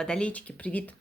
Водолійчики, привіт!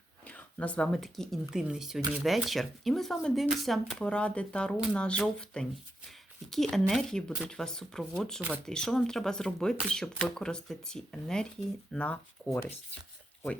У нас з вами такий інтимний сьогодні вечір. І ми з вами дивимося поради Таро на жовтень. Які енергії будуть вас супроводжувати, і що вам треба зробити, щоб використати ці енергії на користь? Ой,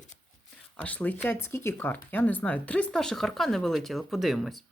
аж летять скільки карт? Я не знаю. Три старших аркани вилетіли, подивимось.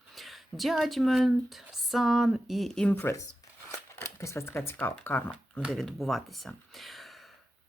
Judgment, Sun і Impress. Якась вас така цікава карма буде відбуватися.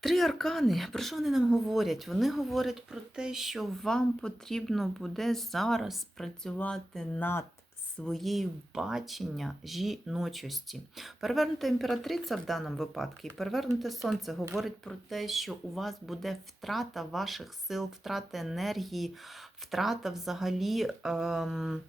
Три аркани, про що вони нам говорять? Вони говорять про те, що вам потрібно буде зараз працювати над своєю бачення жіночості. Перевернута імператриця в даному випадку і перевернуте сонце говорить про те, що у вас буде втрата ваших сил, втрата енергії, втрата взагалі ем,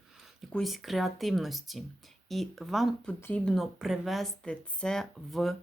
якоїсь креативності. І вам потрібно привести це в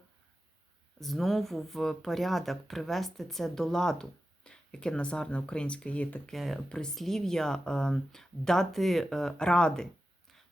знову в порядок, привести це до ладу. Яке в нас гарне українське є таке прислів'я е, дати е, ради.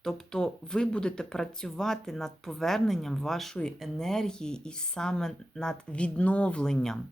Тобто ви будете працювати над поверненням вашої енергії і саме над відновленням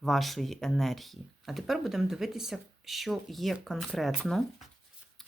вашої енергії. А тепер будемо дивитися, що є конкретно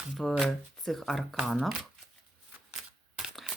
в цих арканах.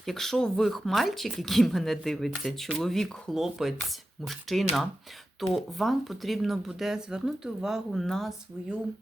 Якщо ви мальчик, який мене дивиться, чоловік, хлопець, мужчина, то вам потрібно буде звернути увагу на свою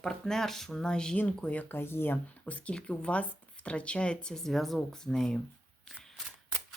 партнершу, на жінку, яка є, оскільки у вас втрачається зв'язок з нею.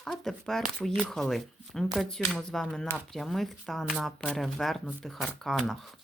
А тепер поїхали. Ми працюємо з вами на прямих та на перевернутих арканах.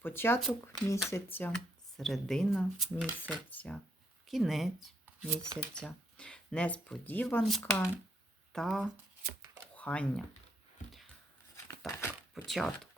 Початок місяця, середина місяця, кінець місяця, несподіванка та кохання. Так, початок,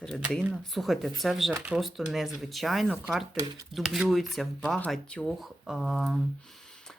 середина. Слухайте, це вже просто незвичайно. Карти дублюються в багатьох е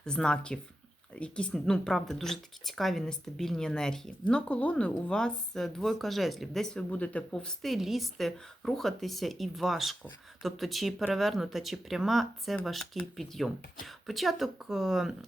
знаків. Якісь, ну, правда, дуже такі цікаві, нестабільні енергії. На колоною у вас двойка жезлів. Десь ви будете повсти, лізти, рухатися і важко. Тобто, чи перевернута, чи пряма це важкий підйом. Початок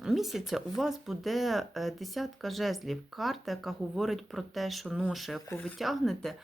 місяця у вас буде десятка жезлів. Карта, яка говорить про те, що ноша, яку ви тягнете,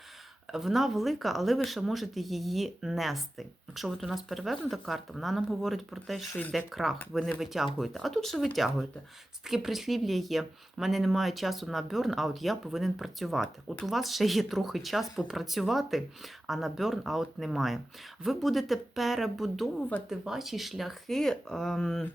вона велика, але ви ще можете її нести. Якщо от у нас перевернута карта, вона нам говорить про те, що йде крах, ви не витягуєте. А тут ще витягуєте. Це таке прислів'я є. У мене немає часу на бьорн-аут, я повинен працювати. От у вас ще є трохи час попрацювати, а на бьорн-аут немає. Ви будете перебудовувати ваші шляхи, ем,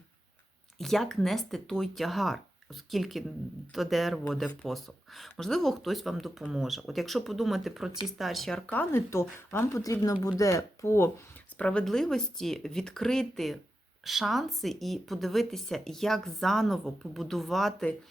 як нести той тягар оскільки то дерево, де посох. Можливо, хтось вам допоможе. От якщо подумати про ці старші аркани, то вам потрібно буде по справедливості відкрити шанси і подивитися, як заново побудувати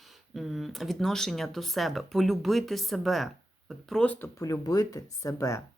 відношення до себе, полюбити себе. От Просто полюбити себе.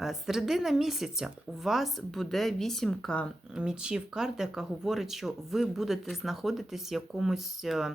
Е, середина місяця у вас буде вісімка мічів карти, яка говорить, що ви будете знаходитись в якомусь е,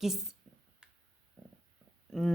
якійсь,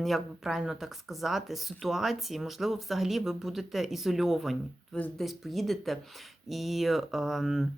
як би правильно так сказати, ситуації. Можливо, взагалі ви будете ізольовані. Ви десь поїдете і е,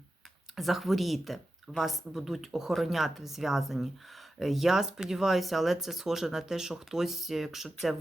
захворієте, вас будуть охороняти зв'язані. Е, я сподіваюся, але це схоже на те, що хтось, якщо це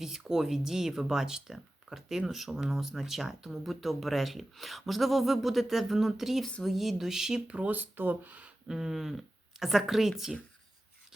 військові дії, ви бачите картину, що воно означає. Тому будьте обережні. Можливо, ви будете внутрі в своїй душі просто м закриті.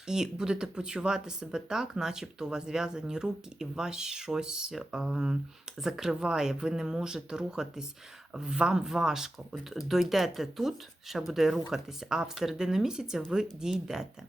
І будете почувати себе так, начебто у вас зв'язані руки, і вас щось ем, закриває, ви не можете рухатись, вам важко. От Дойдете тут, ще буде рухатись, а в середину місяця ви дійдете.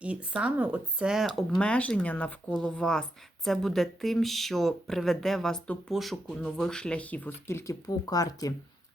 І саме оце обмеження навколо вас, це буде тим, що приведе вас до пошуку нових шляхів, оскільки по карті.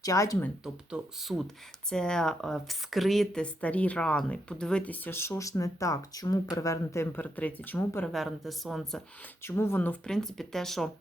Judgment, тобто суд, це е, вскрити старі рани, подивитися, що ж не так, чому перевернута імператриця, чому перевернуте сонце, чому воно, в принципі, те, що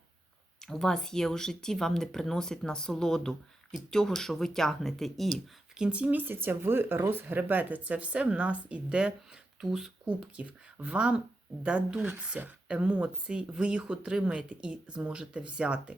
у вас є у житті, вам не приносить насолоду від того, що ви тягнете. І в кінці місяця ви розгребете це все, в нас іде туз кубків. Вам дадуться емоції, ви їх отримаєте і зможете взяти.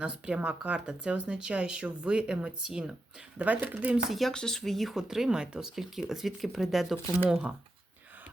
У нас пряма карта. Це означає, що ви емоційно. Давайте подивимося, як же ж ви їх отримаєте, оскільки звідки прийде допомога.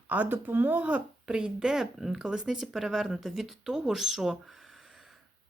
А допомога прийде, колесниці перевернута від того, що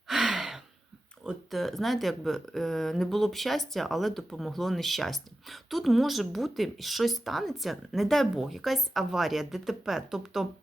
От, е, знаєте, якби е, не було б щастя, але допомогло нещастя. Тут може бути щось станеться, не дай Бог, якась аварія, ДТП. Тобто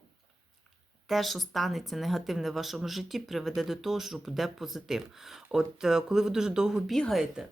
те, що станеться негативне в вашому житті, приведе до того, що буде позитив. От е, коли ви дуже довго бігаєте,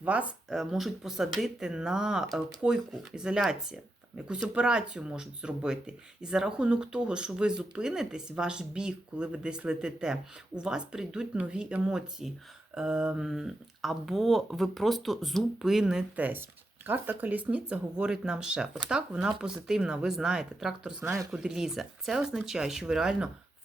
вас е, можуть посадити на е, койку, ізоляція. Якусь операцію можуть зробити. І за рахунок того, що ви зупинитесь, ваш біг, коли ви десь летите, у вас прийдуть нові емоції. Ем, або ви просто зупинитесь. Карта колісниця говорить нам ще. Отак вона позитивна, ви знаєте, трактор знає, куди лізе. Це означає, що ви реально в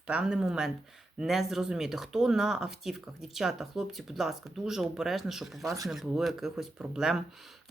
певний момент не зрозумієте, хто на автівках, дівчата, хлопці, будь ласка, дуже обережно, щоб у вас не було якихось проблем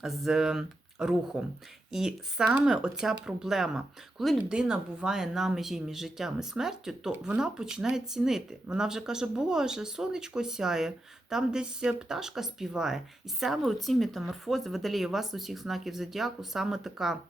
з рухом. І саме оця проблема, коли людина буває на межі між життям і смертю, то вона починає цінити. Вона вже каже, Боже, сонечко сяє, там десь пташка співає. І саме оці метаморфози, водолії, у вас у всіх знаків зодіаку саме така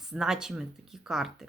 значимі такі карти.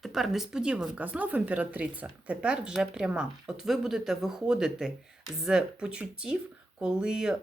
Тепер несподіванка, знов імператриця, тепер вже пряма. От ви будете виходити з почуттів, коли е,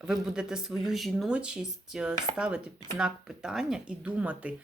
ви будете свою жіночість е, ставити під знак питання і думати,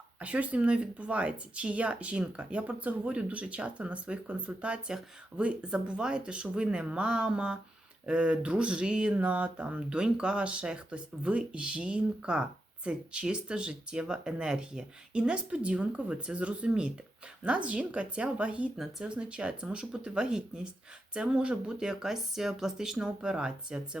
а що ж зі мною відбувається? Чи я жінка? Я про це говорю дуже часто на своїх консультаціях. Ви забуваєте, що ви не мама, е, дружина, там, донька, ще хтось. Ви жінка. Це чиста життєва енергія. І несподіванко ви це зрозумієте. У нас жінка ця вагітна, це означає, це може бути вагітність, це може бути якась е, пластична операція, це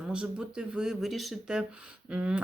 може бути, ви вирішите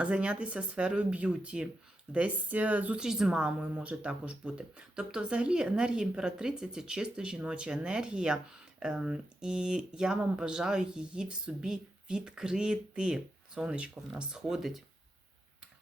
зайнятися сферою б'юті, десь е, зустріч з мамою може також бути. Тобто, взагалі, енергія імператриці це чисто жіноча енергія, ем, і я вам бажаю її в собі відкрити. Сонечко в нас сходить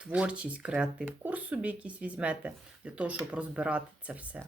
творчість, креатив. Курс собі якийсь візьмете для того, щоб розбирати це все.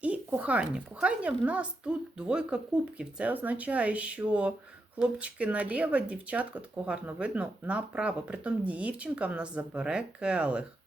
І кохання. Кохання в нас тут двойка кубків. Це означає, що хлопчики наліво, дівчатка, тако гарно видно, направо. Притом дівчинка в нас забере келих.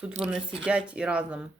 Тут вони сидять і разом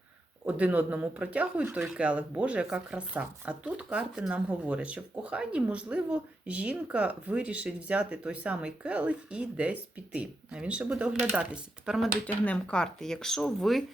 один одному протягують той келих, Боже, яка краса. А тут карти нам говорять, що в коханні, можливо, жінка вирішить взяти той самий келих і десь піти. А він ще буде оглядатися. Тепер ми дотягнемо карти. Якщо ви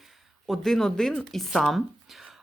один-один і сам,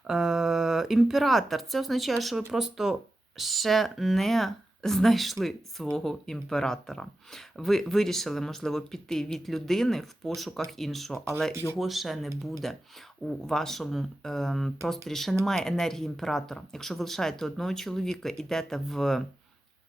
е, імператор, це означає, що ви просто ще не знайшли свого імператора. Ви вирішили, можливо, піти від людини в пошуках іншого, але його ще не буде у вашому ем, просторі. Ще немає енергії імператора. Якщо ви лишаєте одного чоловіка, йдете в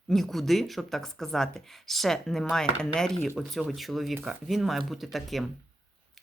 нікуди, щоб так сказати, ще немає енергії оцього чоловіка. Він має бути таким.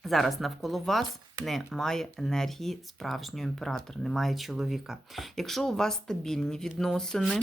Зараз навколо вас немає енергії справжнього імператора, немає чоловіка. Якщо у вас стабільні відносини,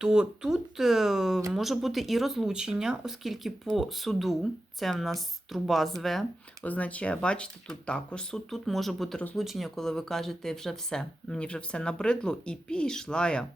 то тут е, може бути і розлучення, оскільки по суду це в нас труба зве, означає, бачите, тут також суд. Тут може бути розлучення, коли ви кажете, вже все, мені вже все набридло, і пішла я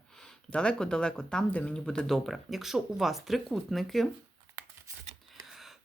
далеко-далеко там, де мені буде добре. Якщо у вас трикутники,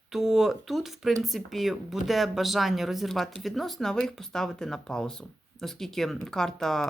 то тут, в принципі, буде бажання розірвати відносини, а ви їх поставите на паузу. Оскільки карта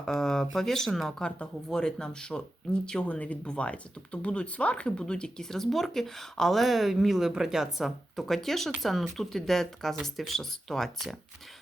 е, повішена, карта говорить нам, що нічого не відбувається. Тобто будуть сварки, будуть якісь розборки, але міли бродяться, тільки тішаться, ну тут іде така застивша ситуація.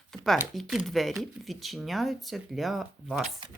Тепер, які двері відчиняються для вас?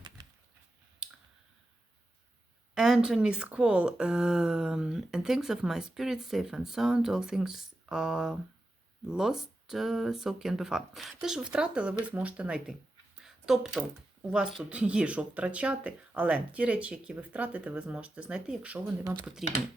Anthony's call. Um, and things of my spirit safe and sound, all things are lost, uh, so can be found. Те, що ви втратили, ви зможете знайти. Тобто, у вас тут є що втрачати, але ті речі, які ви втратите, ви зможете знайти, якщо вони вам потрібні.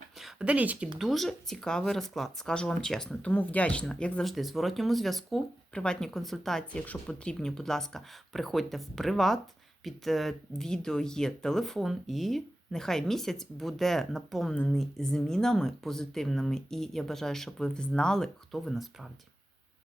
Вдалічки дуже цікавий розклад, скажу вам чесно. Тому вдячна, як завжди, зворотньому зв'язку, приватні консультації, якщо потрібні, будь ласка, приходьте в приват. Під е, відео є телефон, і нехай місяць буде наповнений змінами позитивними. І я бажаю, щоб ви знали, хто ви насправді.